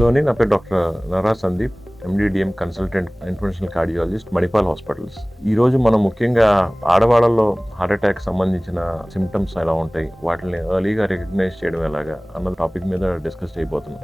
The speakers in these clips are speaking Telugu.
లోని నా పేరు doctor Nara Sandeep MD DM consultant international cardiologist Manipal hospitals ఈ రోజు మనం ముఖ్యంగా ఆడవాళ్ళలో హార్ట్ అటాక్ సంబంధించిన సిమ్టమ్స్ ఎలా ఉంటాయి వాటిని ఎర్లీగా రికగ్నైజ్ చేయడం ఎలాగా అన్న టాపిక్ మీద డిస్కస్ చేయబోతున్నాం.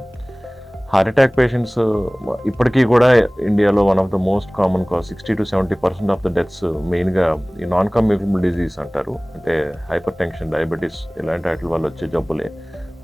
హార్ట్ అటాక్ పేషెంట్స్ ఇప్పటికీ కూడా ఇండియాలో one of the most common cause sixty two seventy percent of the deaths మెయిన్గా ఈ నాన్ కమ్యూనికబుల్ డిజీజ్ అంటారు. అంటే హైపర్ టెన్షన్ డయాబెటీస్ ఇలాంటి వాటి వల్ల వచ్చే జబ్బులే.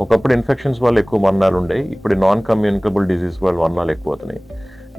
ఒకప్పుడు ఇన్ఫెక్షన్స్ వల్ల ఎక్కువ మరణాలు ఉండేవి ఇప్పుడు నాన్ కమ్యూనికబుల్ డిజీజ్ వల్ల మరణాలు ఎక్కువ అవుతున్నాయి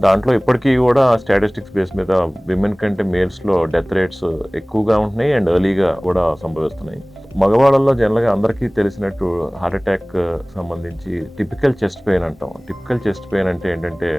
దాంట్లో ఇప్పటికీ కూడా స్టాటిస్టిక్స్ బేస్ మీద విమెన్ కంటే మేల్స్లో డెత్ రేట్స్ ఎక్కువగా ఉంటున్నాయి అండ్ ఎర్లీగా కూడా సంభవిస్తున్నాయి. మగవాళ్ళల్లో జనరల్గా అందరికీ తెలిసినట్టు హార్ట్ అటాక్ సంబంధించి టిపికల్ చెస్ట్ పెయిన్ అంటాం. టిపికల్ చెస్ట్ పెయిన్ అంటే ఏంటంటే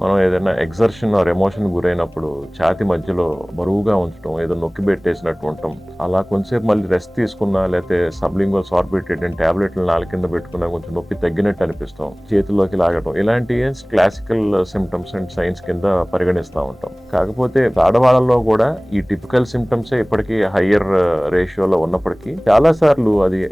మనం ఏదైనా ఎగ్జర్షన్ ఆర్ ఎమోషన్ గురైనప్పుడు ఛాతి మధ్యలో బరువుగా ఉంచడం ఏదో నొక్కి పెట్టేసినట్టు ఉంటాం. అలా కొంచెంసేపు మళ్ళీ రెస్ట్ తీసుకున్నా లేకపోతే సబ్లింగల్ సార్బిటేట్ అండ్ టాబ్లెట్లు నాలుగు కింద పెట్టుకున్నా కొంచెం నొప్పి తగ్గినట్టు అనిపిస్తాం. చేతుల్లోకి లాగటం. ఇలాంటి క్లాసికల్ సిమ్టమ్స్ అండ్ సైన్స్ కింద పరిగణిస్తూ ఉంటాం. కాకపోతే ఆడవాళ్ళలో కూడా ఈ టిపికల్ సిమ్టమ్సే ఇప్పటికీ హయ్యర్ రేషియోలో ఉన్నప్పటికీ చాలా సార్లు అది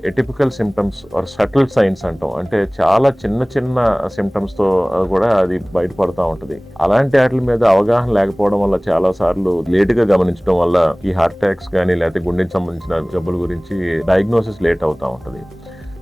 atypical symptoms or subtle signs అంటాం. అంటే చాలా చిన్న చిన్న సిమ్టమ్స్తో కూడా అది బయటపడతా ఉంటుంది అలాంటి వాటి మీద అవగాహన లేకపోవడం వల్ల చాలా సార్లు లేట్గా గమనించడం వల్ల ఈ హార్ట్ అటాక్స్ కానీ లేకపోతే గుండెకి సంబంధించిన జబ్బుల గురించి డయాగ్నోసిస్ లేట్ అవుతా ఉంటుంది.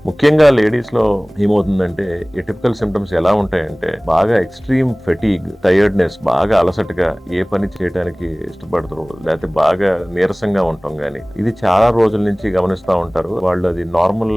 ముఖ్యంగా లేడీస్లో ఏమవుతుందంటే ఈ టిపికల్ సిమ్టమ్స్ ఎలా ఉంటాయంటే బాగా ఎక్స్ట్రీమ్ ఫెటీగ్ టైర్డ్నెస్ బాగా అలసటగా ఏ పని చేయడానికి ఇష్టపడతారు లేకపోతే బాగా నీరసంగా ఉంటాం కానీ ఇది చాలా రోజుల నుంచి గమనిస్తూ ఉంటారు. వాళ్ళు అది నార్మల్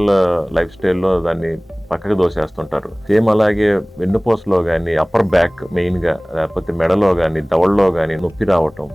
లైఫ్ స్టైల్లో దాన్ని పక్కకు దోసేస్తుంటారు. సేమ్ అలాగే వెన్నుపోసలో కానీ అప్పర్ బ్యాక్ మెయిన్గా లేకపోతే మెడలో కానీ దవడలో కానీ నొప్పి రావటం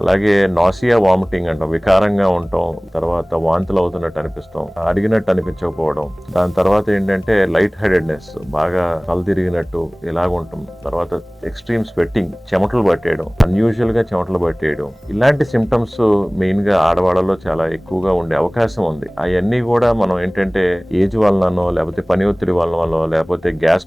అలాగే నాసియా వామిటింగ్ అంటాం వికారంగా ఉంటాం తర్వాత వాంతులు అవుతున్నట్టు అనిపిస్తాం అడిగినట్టు అనిపించకపోవడం. దాని తర్వాత ఏంటంటే లైట్ హెడెడ్నెస్ బాగా కళ్ళు తిరిగినట్టు ఇలాగ ఉంటాం. తర్వాత ఎక్స్ట్రీమ్ స్వెట్టింగ్ చెమటలు పట్టేయడం అన్యూజువల్గా చెమటలు పట్టేయడం. ఇలాంటి సిమ్టమ్స్ మెయిన్గా ఆడవాళ్ళలో చాలా ఎక్కువగా ఉండే అవకాశం ఉంది. అవన్నీ కూడా మనం ఏంటంటే ఏజ్ వలననో లేకపోతే పని ఒత్తిడి వలన లేకపోతే గ్యాస్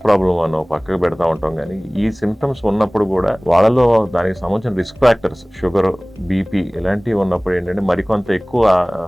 ప్రాబ్లం అనో పక్కకు పెడతా ఉంటాం. కానీ ఈ సిమ్టమ్స్ ఉన్నప్పుడు కూడా వాళ్ళలో దానికి సంబంధించిన రిస్క్ ఫ్యాక్టర్స్ షుగర్ బీపీ ఇలాంటివి ఉన్నప్పుడు ఏంటంటే మరికొంత ఎక్కువ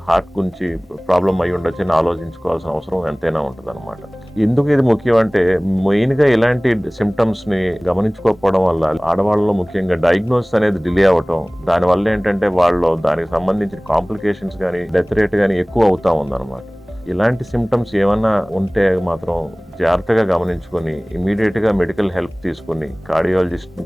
హార్ట్ గురించి ప్రాబ్లం అయి ఉండొచ్చు అని ఆలోచించుకోవాల్సిన అవసరం ఎంతైనా ఉంటుంది అనమాట ఎందుకు ఇది ముఖ్యం అంటే మెయిన్గా ఇలాంటి సిమ్టమ్స్ని గమనించుకోకపోవడం వల్ల ఆడవాళ్ళలో ముఖ్యంగా డయాగ్నోస్ అనేది డిలే అవ్వటం దానివల్ల ఏంటంటే వాళ్ళు దానికి సంబంధించిన కాంప్లికేషన్స్ కానీ డెత్ రేట్ కానీ ఎక్కువ అవుతా ఉందన్నమాట. ఇలాంటి సిమ్టమ్స్ ఏమన్నా ఉంటే మాత్రం జాగ్రత్తగా గమనించుకొని ఇమీడియట్గా మెడికల్ హెల్ప్ తీసుకుని కార్డియాలజిస్ట్ని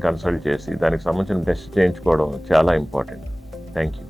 కన్సల్ట్ చేసి దానికి సంబంధించిన టెస్ట్ చేయించుకోవడం చాలా important thank you